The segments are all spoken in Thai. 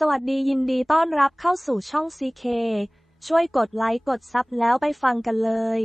สวัสดียินดีต้อนรับเข้าสู่ช่อง CK ช่วยกดไลค์กดซับแล้วไปฟังกันเลย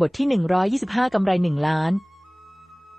บทที่ 125 กำไรหนึ่งล้าน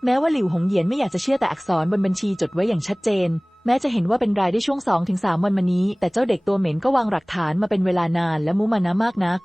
แม้ว่าหลิวหงเหยียนไม่อยากจะเชื่อแต่อักษรบนบัญชีจดไว้อย่างชัดเจน แม้จะเห็นว่าเป็นรายได้ช่วง 2-3 วันมานี้ แต่เจ้าเด็กตัวเหม็นก็วางหลักฐานมาเป็นเวลานานและมุมานะมากนัก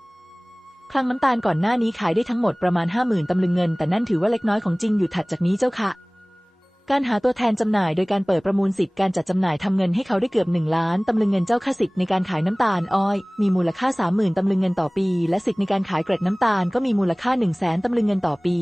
คลังน้ำตาลก่อนหน้านี้ขายได้ทั้งหมดประมาณ 50,000ตำลึงเงิน แต่นั่นถือว่าเล็กน้อยของจริงอยู่ถัดจากนี้เจ้าค่ะ การหาตัวแทนจำหน่ายโดยการเปิดประมูลสิทธิ์การจัดจำหน่ายทำเงินให้เขาได้เกือบหนึ่งล้านตำลึงเงินเจ้าค่าสิทธิ์ในการขายน้ำตาลอ้อย มีมูลค่า 30,000ตำลึงเงินต่อปี และสิทธิ์ในการขายเกล็ดน้ำตาลก็มีมูลค่า 1 0 0 0 0แสนตำลึงเงินต่อปี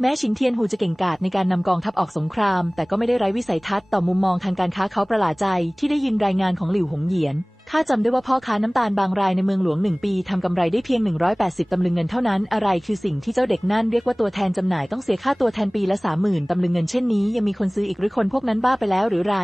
แม้ชินเทียนหูจะเก่งกาจในการนำกองทัพออกสงคราม แต่ก็ไม่ได้ไร้วิสัยทัศน์ต่อมุมมองทางการค้าเขาประหลาดใจที่ได้ยินรายงานของหลิวหงเหยียน ข้าจำได้ว่าพ่อค้าน้ำตาลบางรายในเมืองหลวงหนึ่งปีทำกำไรได้เพียง 180 ตำลึงเงินเท่านั้น อะไรคือสิ่งที่เจ้าเด็กนั่นเรียกว่าตัวแทนจำหน่ายต้องเสียค่าตัวแทนปีละ30,000ตำลึงเงินเช่นนี้ยังมีคนซื้ออีกหรือคนพวกนั้นบ้าไปแล้วหรือไร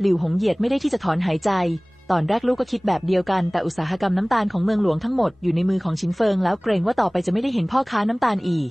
หลิวหงเหยียดไม่ได้ที่จะถอนหายใจ ตอนแรกลูกก็คิดแบบเดียวกัน แต่อุตสาหกรรมน้ำตาลของเมืองหลวงทั้งหมดอยู่ในมือของชินเฟิงแล้วเกรงว่าต่อไปจะไม่ได้เห็นพ่อค้าน้ำตาลอีก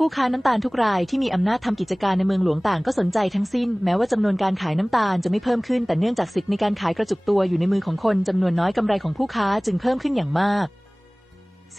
ผู้ค้าน้ำตาลทุกรายที่มีอำนาจทำกิจการในเมืองหลวงต่างก็สนใจทั้งสิ้น แม้ว่าจำนวนการขายน้ำตาลจะไม่เพิ่มขึ้น แต่เนื่องจากสิทธิในการขายกระจุกตัวอยู่ในมือของคนจำนวนน้อยกำไรของผู้ค้าจึงเพิ่มขึ้นอย่างมาก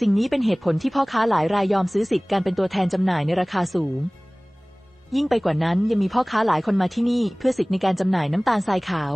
สิ่งนี้เป็นเหตุผลที่พ่อค้าหลายรายยอมซื้อสิทธิ์การเป็นตัวแทนจำหน่ายในราคาสูง ยิ่งไปกว่านั้นยังมีพ่อค้าหลายคนมาที่นี่ เพื่อสิทธิในการจำหน่ายน้ำตาลทรายขาว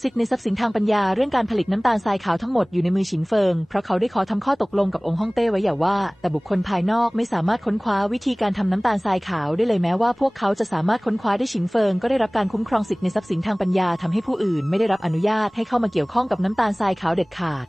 สิทธิ์ในทรัพย์สินทางปัญญาเรื่องการผลิตน้ำตาลทรายขาวทั้งหมดอยู่ในมือฉินเฟิง เพราะเขาได้ขอทำข้อตกลงกับองค์ฮ่องเต้ไว้อย่าว่า แต่บุคคลภายนอกไม่สามารถค้นคว้าวิธีการทำน้ำตาลทรายขาวได้เลยแม้ว่าพวกเขาจะสามารถค้นคว้าได้ฉินเฟิงก็ได้รับการคุ้มครองสิทธิ์ในทรัพย์สินทางปัญญาทำให้ผู้อื่นไม่ได้รับอนุญาตให้เข้ามาเกี่ยวข้องกับน้ำตาลทรายขาวเด็ดขาด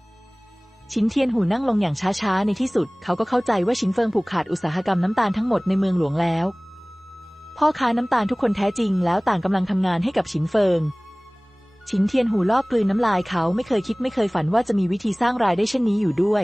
ชินเทียนหูนั่งลงอย่างช้าๆในที่สุด เขาก็เข้าใจว่าชินเฟิงผูกขาดอุตสาหกรรมน้ำตาลทั้งหมดในเมืองหลวงแล้ว พ่อค้าน้ำตาลทุกคนแท้จริงแล้วต่างกำลังทำงานให้กับชินเฟิง ชินเทียนหูลอบกลืนน้ำลายเขาไม่เคยคิดไม่เคยฝันว่าจะมีวิธีสร้างรายได้เช่นนี้อยู่ด้วย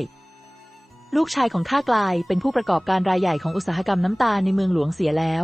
ลูกชายของข้ากลายเป็นผู้ประกอบการรายใหญ่ของอุตสาหกรรมน้ำตาลในเมืองหลวงเสียแล้ว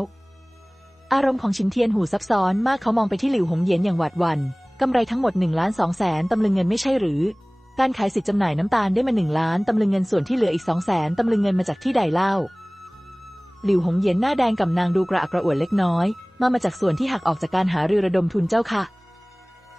อารมณ์ของชินเทียนหูซับซ้อนมากเขามองไปที่หลิวหงเยียนอย่างหวาดหวั่นกำไรทั้งหมด1ล้าน2แสนตำลึงเงินไม่ใช่หรือ การขายสิทธิ์จำหน่ายน้ำตาลได้มา1ล้านตำลึงเงินส่วนที่เหลืออีก2แสนตำลึงเงินมาจากที่ใดเล่าหลิวหงเยียนหน้าแดงกับนางดูกระอักกระอ่วนเล็กน้อย มามาจากส่วนที่หักออกจากการหารือระดมทุนเจ้าค่ะ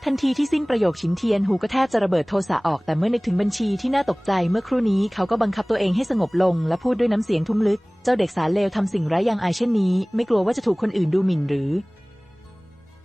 ทันทีที่สิ้นประโยคชินเทียนหูก็แทบจะระเบิดโทสะออกแต่เมื่อนึกถึงบัญชีที่น่าตกใจเมื่อครู่นี้เขาก็บังคับตัวเองให้สงบลง และพูดด้วยน้ำเสียงทุ้มลึก เจ้าเด็กสารเลวทำสิ่งไร้อย่างอายเช่นนี้ ไม่กลัวว่าจะถูกคนอื่นดูหมิ่นหรือ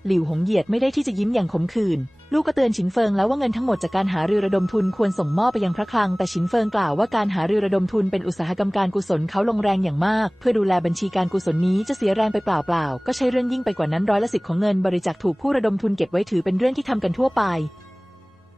หลิวหงเหยียดไม่ได้ที่จะยิ้มอย่างขมขื่น ลูกก็เตือนฉินเฟิงแล้วว่าเงินทั้งหมดจากการหารือระดมทุนควรส่งมอบไปยังพระคลัง แต่ฉินเฟิงกล่าวว่าการหารือระดมทุนเป็นอุตสาหกรรมการกุศลเขาลงแรงอย่างมาก เพื่อดูแลบัญชีการกุศลนี้จะเสียแรงไปเปล่าๆก็ใช่เรื่องยิ่งไปกว่านั้นร้อยละสิบของเงินบริจาคถูกผู้ระดมทุนเก็บไว้ถือเป็นเรื่องที่ทำกันทั่วไป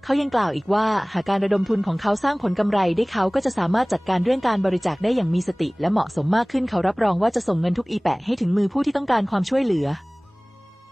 เขายังกล่าวอีกว่า หากการระดมทุนของเขาสร้างผลกำไรได้เขาก็จะสามารถจัดการเรื่องการบริจาคได้อย่างมีสติ และเหมาะสมมากขึ้นเขารับรองว่าจะส่งเงินทุกอีแปะให้ถึงมือผู้ที่ต้องการความช่วยเหลือ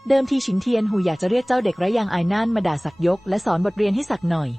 เดิมทีชินเทียนหูอยากจะเรียกเจ้าเด็กไร้ยางอายนั่นมาด่าสักยก และสอนบทเรียนให้สักหน่อย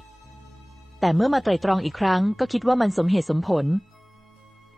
แต่เมื่อมาไตรตรองอีกครั้งก็คิดว่ามันสมเหตุสมผล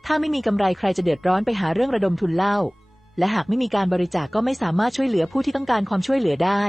ถ้าไม่มีกำไรใครจะเดือดร้อนไปหาเรื่องระดมทุนเล่า และหากไม่มีการบริจาคกก็ไม่สามารถช่วยเหลือผู้ที่ต้องการความช่วยเหลือได้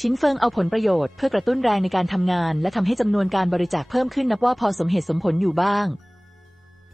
ชินเฟิงเอาผลประโยชน์เพื่อกระตุ้นแรงในการทำงาน และทำให้จำนวนการบริจาคเพิ่มขึ้นนับว่าพอสมเหตุสมผลอยู่บ้าง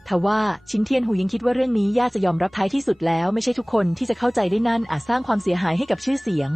ทว่าชินเทียนหูยังคิดว่าเรื่องนี้ยากจะยอมรับท้ายที่สุดแล้วไม่ใช่ทุกคนที่จะเข้าใจได้นั่นอาจสร้างความเสียหายให้กับชื่อเสียง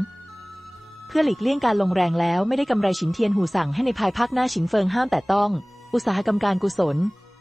เพื่อหลีกเลี่ยงการลงแรงแล้วไม่ได้กำไรชินเทียนหูสั่งให้ในภายภาคหน้าชินเฟิงห้ามแต่ต้อง อุตสาหกรรมการกุศล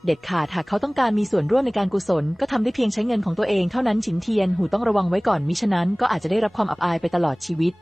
เด็ดขาดหากเขาต้องการมีส่วนร่วมในการกุศล ก็ทำได้เพียงใช้เงินของตัวเองเท่านั้นชินเทียนหูต้องระวังไว้ก่อนมิฉะนั้นก็อาจจะได้รับความอับอายไปตลอดชีวิต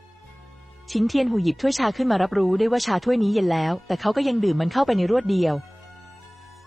ชินเทียนหูหยิบถ้วยชาขึ้นมารับรู้ได้ว่าชาถ้วยนี้เย็นแล้ว แต่เขาก็ยังดื่มมันเข้าไปในรวดเดียว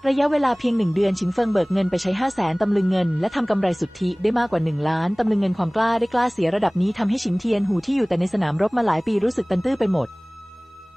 ระยะเวลาเพียงหนึ่งเดือนชินเฟิงเบิกเงินไปใช้ห้าแสนตำลึงเงิน และทำกำไรสุทธิได้มากกว่าหนึ่งล้านตำลึงเงินความกล้าได้กล้าเสียระดับนี้ทำให้ชินเทียนหูที่อยู่แต่ในสนามรบมาหลายปีรู้สึกตันตื้อไปหมด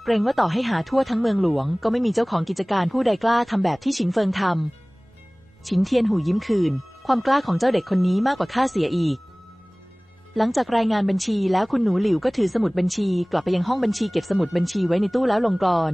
เกรงว่าต่อให้หาทั่วทั้งเมืองหลวง ก็ไม่มีเจ้าของกิจการผู้ใดกล้าทำแบบที่ชินเฟิงทำชินเทียนหูยิ้มคืน ความกล้าของเจ้าเด็กคนนี้มากกว่าค่าเสียอีก หลังจากรายงานบัญชีแล้วคุณหนูหลิวก็ถือสมุดบัญชี กลับไปยังห้องบัญชีเก็บสมุดบัญชีไว้ในตู้แล้วลงกลอน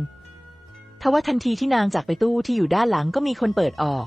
ทว่าทันทีที่นางจากไปตู้ที่อยู่ด้านหลังก็มีคนเปิดออก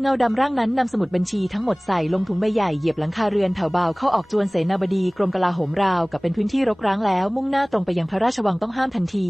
เงาดำร่างนั้นนำสมุดบัญชีทั้งหมดใส่ลงถุงใบใหญ่เหยียบหลังคาเรือนแถวเบาเข้าออกจวนเสนาบดีกรมกลาโหมราวกับเป็นพื้นที่รกร้างแล้ว มุ่งหน้าตรงไปยังพระราชวังต้องห้ามทันที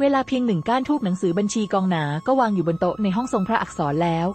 เวลาเพียงหนึ่งก้านทูบหนังสือบัญชีกองหนาก็วางอยู่บนโต๊ะในห้องทรงพระอักษรแล้ว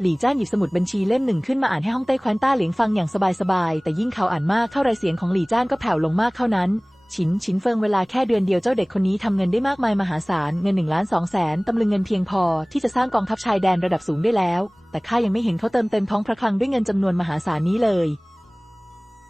หลี่จ้านหยิบสมุดบัญชีเล่มหนึ่งขึ้นมาอ่านให้ฮ่องเต้คว้นต้าเหลียงฟังอย่างสบายๆ แต่ยิ่งเขาอ่านมากเข้ารายเสียงของหลี่จ้านก็แผ่วลงมากเท่านั้น ฉินฉินเฟิงเวลาแค่เดือนเดียวเจ้าเด็กคนนี้ทำเงินได้มากมายมหาศาลเงินหนึ่งล้านสองแสนตำลึงเงินเพียงพอที่จะสร้างกองทัพชายแดนระดับสูงได้แล้ว แต่ข้ายังไม่เห็นเขาเติมเต็มท้องพระคลังด้วยเงินจำนวนมหาศาลนี้เลย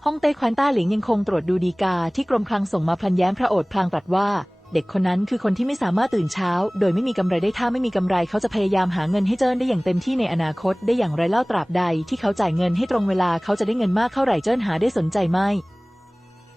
ฮ่องเต้คว้นต้าเหลียงยังคงตรวจดูดีกาที่กรมคลังส่งมาพลันแย้มพระโอษฐ์พลางตรัสว่า เด็กคนนั้นคือคนที่ไม่สามารถตื่นเช้า โดยไม่มีกำไรได้ถ้าไม่มีกำไรเขาจะพยายามหาเงินให้เจิ้นได้อย่างเต็มที่ในอนาคต ได้อย่างไรเล่าตราบใด ที่เขาจ่ายเงินให้ตรงเวลาเขาจะได้เงินมากเท่าไหร่เจิ้นหาได้สนใจไหม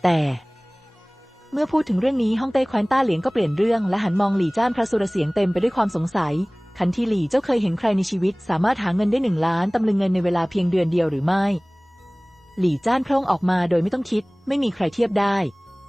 แต่ เมื่อพูดถึงเรื่องนี้ฮ่องเต้แคว้นต้าเหลียงก็เปลี่ยนเรื่องและหันมองหลี่จ้านพระสุรเสียงเต็มไปด้วยความสงสัย คันที่หลี่เจ้าเคยเห็นใครในชีวิต สามารถหาเงินได้หนึ่งล้านตำลึงเงินในเวลาเพียงเดือนเดียวหรือไม่ หลี่จ้านพร่งออกมาโดยไม่ต้องคิด ไม่มีใครเทียบได้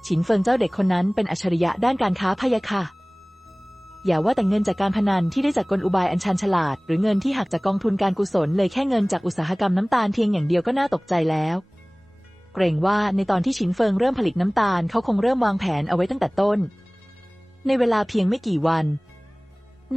ฉินเฟิงเจ้าเด็กคนนั้นเป็นอัจฉริยะด้านการค้าพยะค่ะ อย่าว่าแต่เงินจากการพนันที่ได้จากกลอุบายอันชันฉลาด หรือเงินที่หักจากกองทุนการกุศลเลยแค่เงินจากอุตสาหกรรมน้ำตาลเพียงอย่างเดียวก็น่าตกใจแล้ว เกรงว่าในตอนที่ฉินเฟิงเริ่มผลิตน้ำตาลเขาคงเริ่มวางแผนเอาไว้ตั้งแต่ต้น ในเวลาเพียงไม่กี่วัน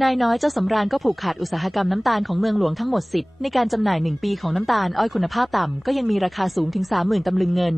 นายน้อยเจ้าสำราญก็ผูกขาดอุตสาหกรรมน้ำตาลของเมืองหลวงทั้งหมดสิทธิ์ในการจำหน่ายหนึ่งปีของน้ำตาลอ้อยคุณภาพต่ำก็ยังมีราคาสูงถึงสามหมื่นตำลึงเงิน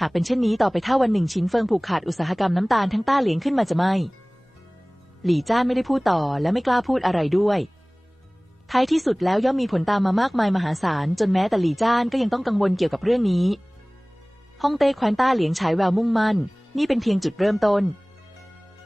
หากเป็นเช่นนี้ต่อไปถ้าวันหนึ่งฉินเฟิงผูกขาดอุตสาหกรรมน้ำตาลทั้งต้าเหลียงขึ้นมาจะไม่ หลี่จ้านไม่ได้พูดต่อและไม่กล้าพูดอะไรด้วยท้ายที่สุดแล้วย่อมมีผลตามมามากมายมหาศาลจนแม้แต่หลี่จ้านก็ยังต้องกังวลเกี่ยวกับเรื่องนี้ ฮ่องเต้แคว้นต้าเหลียงฉายแววมุ่งมั่น นี่เป็นเพียงจุดเริ่มต้น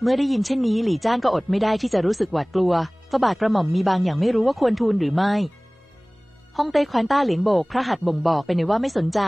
เมื่อได้ยินเช่นนี้หลี่จ้านก็อดไม่ได้ที่จะรู้สึกหวาดกลัวฝ่าบาทกระหม่อมมีบางอย่างไม่รู้ว่าควรทูลหรือไม่ฮ่องเต้แคว้นต้าเหลียงโบกพระหัตถ์บ่งบอกไปในว่าไม่สนใจ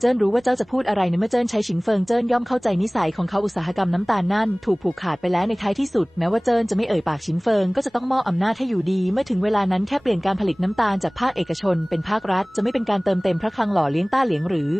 เจิ้นรู้ว่าเจ้าจะพูดอะไรในเมื่อเจิ้นใช้ฉินเฟิงเจิ้นย่อมเข้าใจนิสัยของเขาอุตสาหกรรมน้ำตาลนั่น ถูกผูกขาดไปแล้วในท้ายที่สุดแม้ว่าเจิ้นจะไม่เอ่ยปากฉินเฟิงก็จะต้องมอบอำนาจให้อยู่ดี เมื่อถึงเวลานั้นแค่เปลี่ยนการผลิตน้ำตาลจากภาคเอกชน เป็นภาครัฐจะไม่เป็นการเติมเต็มพระคลังหล่อเลี้ยงต้าเหลียงหรือ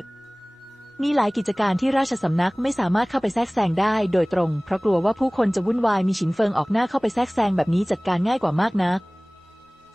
มีหลายกิจการที่ราชสำนักไม่สามารถเข้าไปแทรกแซงได้โดยตรง เพราะกลัวว่าผู้คนจะวุ่นวายมีฉินเฟิงออกหน้าเข้าไปแทรกแซงแบบนี้จัดการง่ายกว่ามากนัก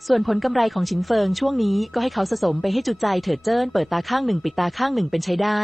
ส่วนผลกำไรของฉินเฟิงช่วงนี้ก็ให้เขาสะสมไปให้จุดใจเถิดเจิ้นเปิดตาข้างหนึ่งปิดตาข้างหนึ่งเป็นใช้ได้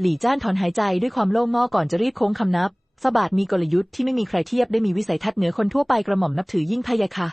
หลี่จ้านถอนหายใจด้วยความโล่งงอก่อนจะรีบโค้งคำนับฝาบาทมีกลยุทธ์ที่ไม่มีใครเทียบได้มีวิสัยทัศน์เหนือคนทั่วไปกระหม่อมนับถือยิ่งพยะค่ะ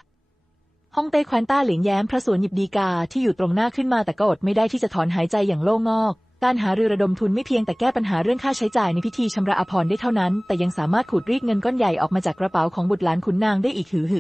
ฮ่องเต้แควนต้าเหลียงแย้มพระสวนหยิบดีกาที่อยู่ตรงหน้าขึ้นมาแต่ก็อดไม่ได้ที่จะถอนหายใจอย่างโล่งงอก การหารือระดมทุนไม่เพียงแต่แก้ปัญหาเรื่องค่าใช้จ่ายในพิธีชำระอภรณ์ได้เท่านั้น แต่ยังสามารถขูดรีดเงินก้อนใหญ่ออกมาจากกระเป๋าของบุตรหลานขุนนางได้อีกหือหึ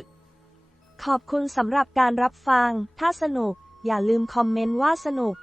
ขอบคุณสำหรับการรับฟัง ถ้าสนุก อย่าลืมคอมเมนต์ว่าสนุก